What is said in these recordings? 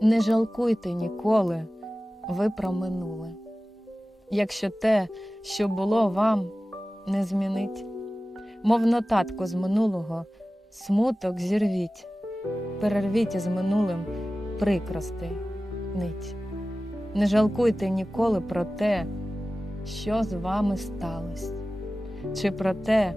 Не жалкуйте ніколи ви про минуле, якщо те, що було вам, не змінить, мов нотатку з минулого, смуток зірвіть, перервіть із минулим прикростей нить. Не жалкуйте ніколи про те, що з вами сталося, чи про те,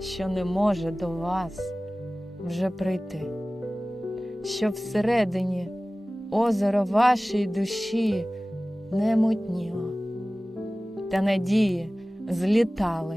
що не може до вас вже прийти, що всередині озеро вашої душі не мутніло, та надії злітали,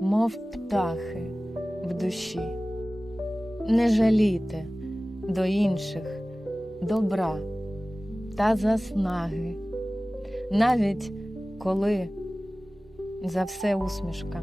мов птахи в душі. Не жалійте до інших добра та заснаги, навіть коли за все усмішка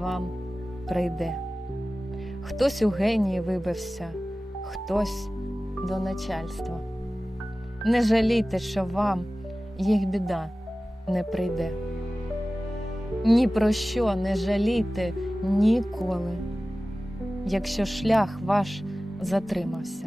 вам прийде. Хтось у генії вибився, хтось до начальства. Не жалійте, що вам їх біда не прийде. Ні про що не жалійте ніколи, якщо шлях ваш затримався,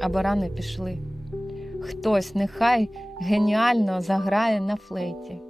або рани пішли. Хтось нехай геніально заграє на флейті,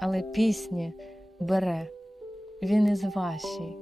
але пісні бере він із вашій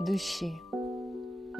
душі.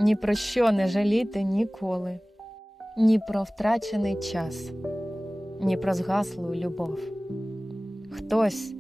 Ні про що не жалійте ніколи, ні про втрачений час, ні про згаслу любов. Хтось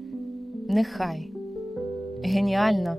нехай геніально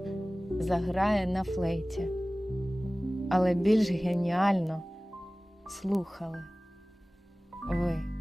заграє на флейті, але більш геніально слухали ви.